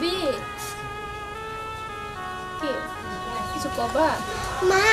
মা কিছু কবা? মা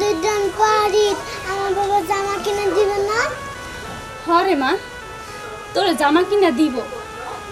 দুজন পরই আমার বাবা জামা কিনে দিবে না? হরে মা তোরে জামা কিনা দিব।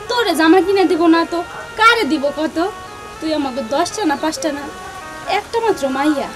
তোরে জামা কিনা দিব না তো কারে দিব কত? তুই আমাকে দশটা না পাঁচটা না? একটা মাত্র মাইয়া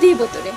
দিব তোরে।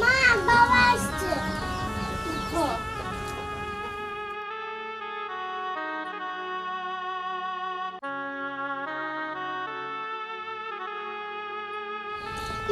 মা বাবা আসছে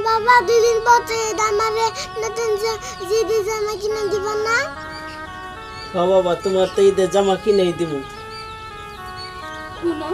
বাবা দুদিন পর আমারে নতুন জিদি জামা কিনে দিবে না? হ্যাঁ বাবা তোমার তো ঈদের জামা কিনে দিব শুনো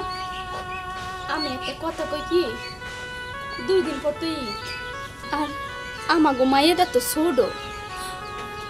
আমি একটা কথা কই কি? দুই দিন পর তুই আর আমাগো মাইয়াটা তো ছোট।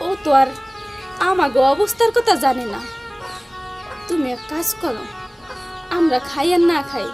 ও তো আর আমাগো অবস্থার কথা জানে না। তুমি এক কাজ করো আমরা খাই আর না খাই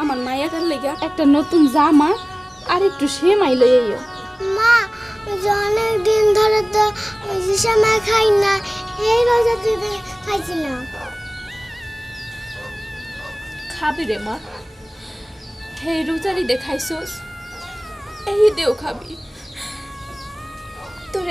আমার মাইয়াটার লেগে একটা নতুন জামা আর একটু সেমাই লইও মা অনেক দিন ধরে তো সময় খাই না এই রোজা দিদি খাইছিলাম। খাবি রে মা হে রোজারি দেখাইছস এই দেও খাবি।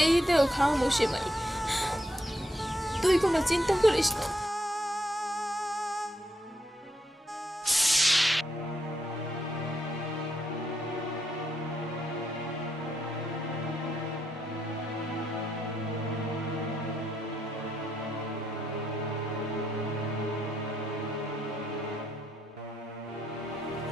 এই দেও খাওয়া মুসিমাই তুই কোনো চিন্তা করিস না।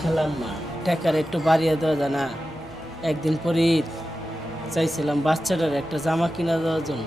খেলাম মা টাকার একটু বাড়িয়ে দেওয়া যায় না একদিন পরে চাইছিলাম বাচ্চাটার একটা জামা কিনা দেওয়ার জন্য।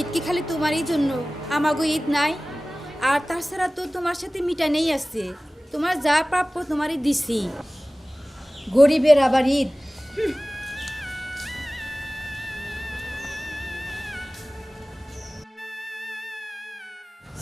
ঈদ কি খালি তোমারই জন্য? আমাগো ঈদ নাই। আর তাছাড়া তো তোমার সাথে মিটা নেই আছে। তোমার যা প্রাপ্য তোমারই দিছি। গরিবের আবার ঈদ।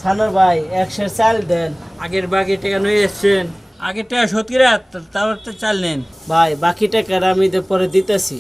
সানোর ভাই একশো চাল দেন। আগের বাগে টাকা নিয়ে এসছেন। আগের টাকা করে তারপর তো চাল নেন। ভাই বাকি টাকার আমি পরে দিতেছি।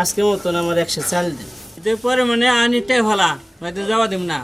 আজকের মতন আমার একশো চাল দেন। এতে পরে মানে আনি টাকা ভালা হয়তো যাওয়া দিব না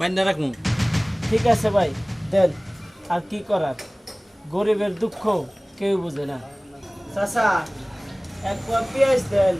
বান্ধা রাখুন ঠিক আছে ভাই দেন আর কি করার? গরিবের দুঃখ কেউ বুঝে না। চাচা এক পোয়া পেঁয়াজ দেন।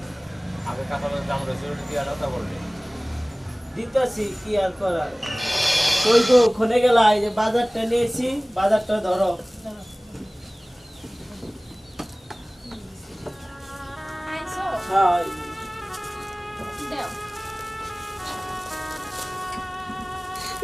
দিতেছি কি আর করার? ওই গো ওখানে গেলা এই যে বাজারটা নিয়েছি বাজারটা ধরো। দেও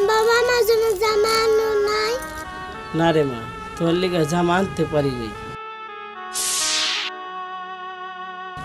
বাবা আমার জন্য জামা আনো নাই না রে মা তোর লিগে জামা আনতে পারি নাই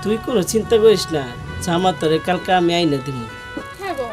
তুই কোনো চিন্তা করিস না জামা তোরে কালকে আমি আইনা দিব হ্যাঁ গো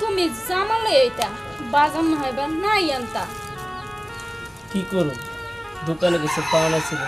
তুমি জামালে এটা বাজার না হয় বা নাই আনতা কি করব দোকানে কিছু পাওনা ছিল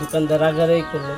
দোকানদার আগারেই করল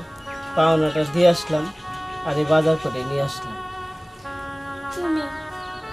পাওনাটা দিয়ে আসলাম আর এই বাজার করে নিয়ে আসলাম। তুমি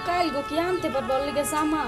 কাল গো কি আনতে পারব লেগে জামা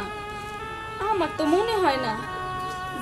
আমার? তো মনে হয় না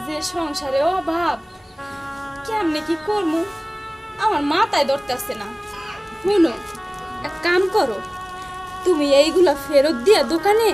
যে সংসারে অভাব। কেমনে কি করব আমার মাথায় ধরতেছে না। শুনো এক কাম করো তুমি এইগুলা ফেরত দিয়া দোকানে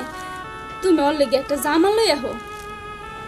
তুমি ওর লেগে একটা জামা লই আহো।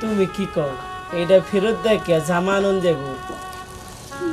তুমি কি কর এইটা ফেরত দেয় কে জামা আনন্দ দেবো?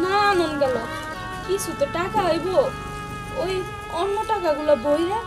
না মন গেল। কিছু তো টাকা হইব। ওই অন্য টাকাগুলো বইরা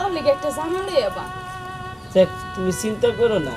ওর লেগে একটা জামা লই আবা দেখ তুমি চিন্তা করো না।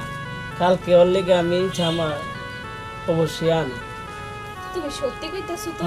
কালকে ওর লেগে আমি জামা অবশ্যই আনি তুমি সত্যি কইতাছো তো?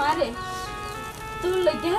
মারে তোর লেগে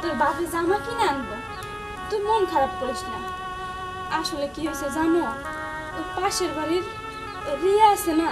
তোর বাপে জামা কিনে আনব। তুই মন খারাপ করিস না। আসলে কি হয়েছে জানো? ওই পাশের বাড়ির রিয়া আছে না?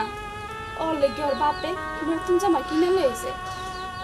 ওর লেগে ওর বাপে নতুন জামা কিনে লয়েছে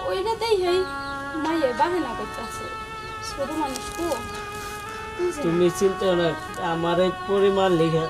ওইটাতেই হেই মাইয়ের বাহানা করতেছে। ছোট মানুষ তো। তুমি চিন্তা না আমার এই পরিমাণ লিখে।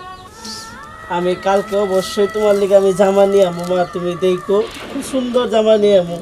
আমি কালকে অবশ্যই তোমার লিগে আমি জামা নিয়ে আমো মা তুমি দেখো খুব সুন্দর জামা নিয়ে আমো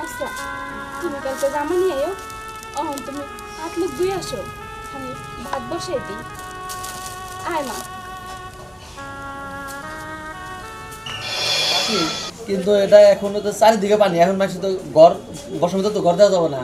আচ্ছা তুমি কালকে জামা নিয়ে এও অহন তুমি হাত মুখ ধুয়ে আসো আমি ভাত বসাই দিই। আয় মা। কিন্তু এটা এখনও তো চারিদিকে পানি এখন মানুষ তো ঘর বসার ভিতর তো ঘর দেওয়া যাবে না।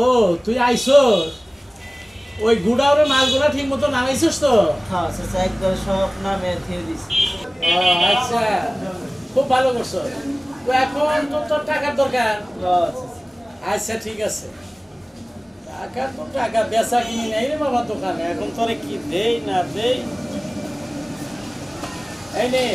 ও তুই আইসোস? ওই গুড়াওরে মাছগুলা ঠিক মতো নামাইছিস তো? হ্যাঁ চাচা একবার সব নামে দিয়ে দিছি। আচ্ছা। খুব ভালো করছ। তো এখন তো তোর টাকার দরকার? আচ্ছা ঠিক আছে। টাকা তো টাকা বেচা কিনি নাই রে বাবা দোকানে। এখন তোরে কি দেই না দেই? এই নে।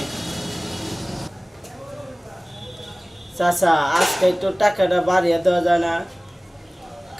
চাচা আজকে তো টাকাটা বাড়িয়ে দেওয়া যায় না।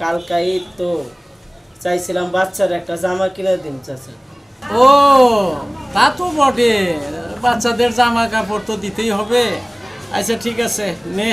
কালকে ঈদ তো। চাইছিলাম বাচ্চার একটা জামা কিনে দিন চাচা। ও তা তো বটে। বাচ্চাদের জামা কাপড় তো দিতেই হবে। আচ্ছা ঠিক আছে নে।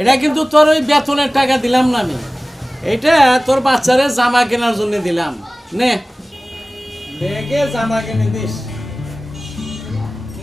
এটা কিন্তু তোর ওই বেতনের টাকা দিলাম না আমি। এটা তোর বাচ্চারে জামা কেনার জন্য দিলাম। নে। জামা কিনে দিস।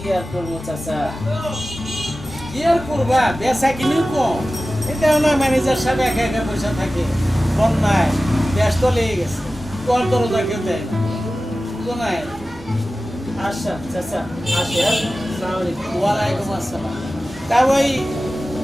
কি আর করব চাচা? কি করবা? বেচা কিনিও কম। এটাও না ম্যানেজার সাহেব একা একা পয়সা থাকে। বন্যায় ব্যস্ত লেগে গেছে। তোর দরজা কেউ দেয় না। তো নাই? আচ্ছা চাচা হ্যাঁ? ওয়ালাইকুম আসসালাম। তা ওই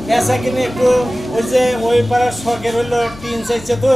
বেচা কিনে একটু ওই যে ওই পাড়ার শখের হইল টিন চাইছে তো,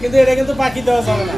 কিন্তু এটা কিন্তু বাকি দেওয়া যাবে না।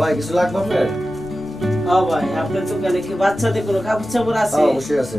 ভাই কিছু লাগবে আপনার? হ্যাঁ ভাই আপনার দোকানে কি বাচ্চাদের কোনো কাপড় চাপড় আছে? হ্যাঁ অবশ্যই আছে।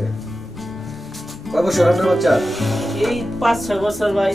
কয় বছর আপনার বাচ্চা? এই পাঁচ ছয় বছর ভাই।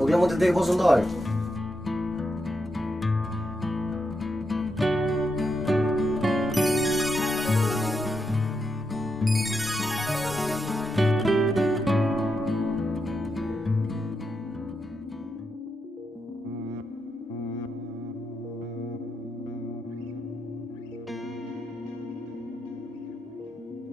ওগুলোর মধ্যে দেখে পছন্দ হয়।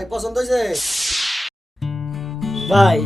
ভাই পছন্দ হয়েছে? ভাই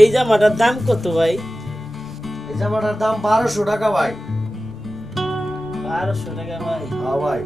এই জামাটার দাম কত ভাই? এই জামাটার দাম বারোশো টাকা ভাই। বারোশো টাকা ভাই। হ্যাঁ ভাই।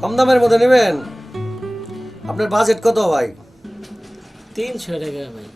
কম দামের মধ্যে নেবেন? আপনার বাজেট কত ভাই? তিনশো টাকা ভাই।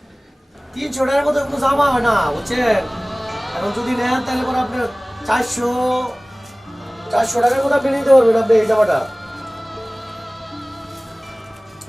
তিনশো টাকার মধ্যে কোনো জামা হয় না বুঝছেন? এখন যদি নেন তাহলে পরে আপনার চারশো চারশো টাকার মধ্যে আপনি নিতে পারবেন আপনি এই জামাটা।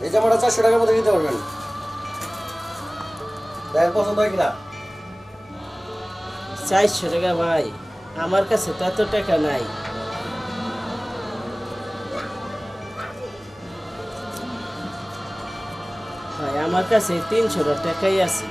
এই জামাটা চারশো টাকার মধ্যে নিতে পারবেন। দেখেন পছন্দ হয় কিনা? চারশো টাকা ভাই আমার কাছে তো এত টাকা নাই। ভাই আমার কাছে তিনশো টাকাই আছে।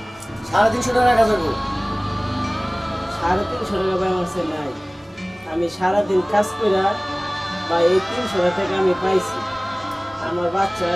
সাড়ে তিনশো টাকা রাখা যাব। সাড়ে তিনশো টাকা ভাই আমার কাছে নাই। আমি সারাদিন কাজ করে বা এই তিনশো টাকা আমি পাইছি। আমার বাচ্চা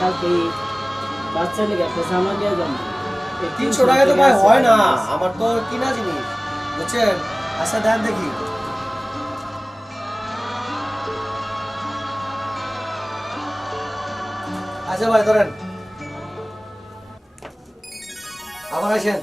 কালকে বাচ্চা লেগে একটা জামা দিয়ে যাব। এই তিনশো টাকা তো ভাই হয় না। আমার আমার তো কিনা জিনিস বুঝছেন? আচ্ছা দেন দেখি। আচ্ছা ভাই ধরেন। আবার আসেন।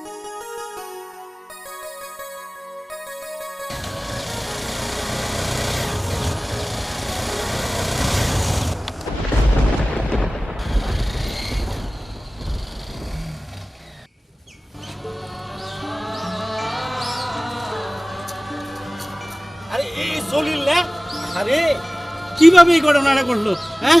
কীভাবে এই ঘটনাটা করল হ্যাঁ?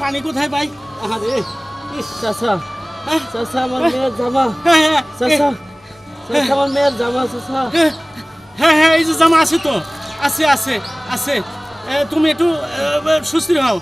পানি কোথায় পাই? আরে চাচা হ্যাঁ? চাচা আমার মেয়ের জামা। হ্যাঁ, হ্যাঁ, চাচা চাচা, আমার মেয়ের জামা চাচা। হ্যাঁ হ্যাঁ এই যে জামা আছে তো। আছে আছে আছে। তুমি একটু সুস্থির হও।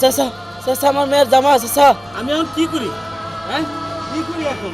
চাচা চাচা আমার মেয়ের জামা চাচা। আমি এখন কি করি? হ্যাঁ? কি করি এখন?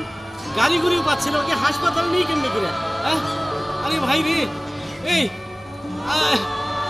গাড়ি ঘুরিও পাচ্ছি না ওকে হাসপাতালে নিয়ে কেমনি করে? হ্যাঁ? আরে ভাই রে এই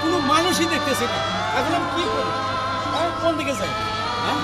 কোনো মানুষই দেখতেছি না। এখন আমি কি করি হ্যাঁ কোন দিকে যাই? হ্যাঁ?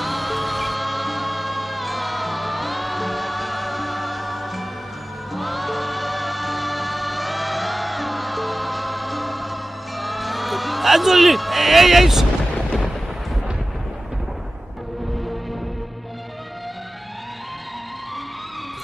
হ্যাঁ, এই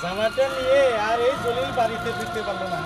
জামাটা নিয়ে আর এই জলিল বাড়িতে ফিরতে পারল না।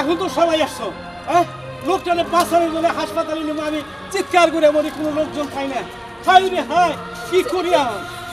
এখন তো সবাই আসছো হ্যাঁ? লোকটানে বাঁচানোর জন্য হাসপাতালে নেব, আমি চিৎকার করে মনে কোনো লোকজন পাই না। হাই রে হাই কি করি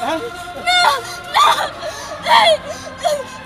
হ্যাঁ?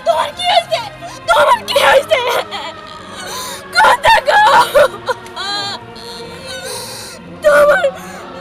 তোমার কি কি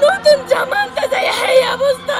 নতুন জামা আনতে যাই আমি তো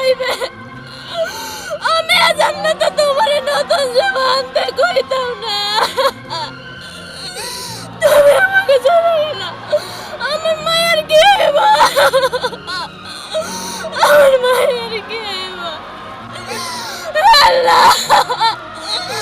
নতুন কইতাম না। তুমি আমাকে জানাই আমার মায়ের কি আল্লাহ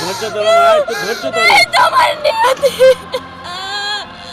ধৈর্য ধরো মা একটু ধৈর্য ধরো তোমার নিয়তি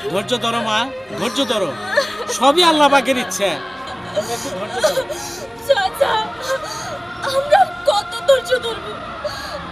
ধৈর্য ধরো মা ধৈর্য ধরো সবই আল্লাহ পাকের ইচ্ছে চাচা আমরা কত ধৈর্য ধরবো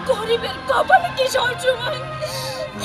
গরিবের কপালে কি সবসময়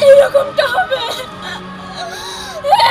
এইরকমটা হবে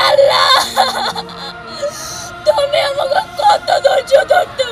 আল্লাহ! তুমি আমাকে কত ধৈর্য ধরতে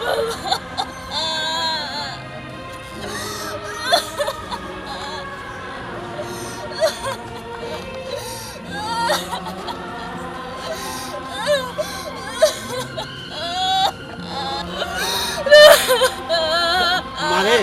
মারে,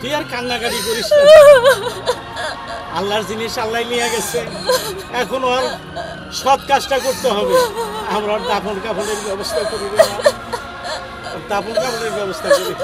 তুই আর কান্নাকাটি করিস আল্লাহর জিনিস আল্লাহ নিয়ে গেছে। এখন আর সৎ কাজটা করতে হবে। আমরা দাফন কাফনের ব্যবস্থা করি। দাফন কাফনের ব্যবস্থা করি।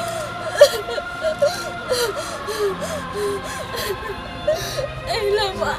এইলা মা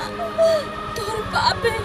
তোর বাপে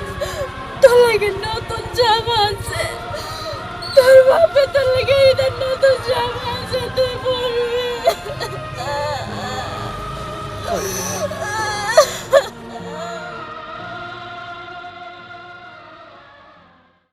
তোর লাগে নতুন জামা আছে। তোর বাপে তোর লাগে এটা নতুন জামা আছে তুই পরবি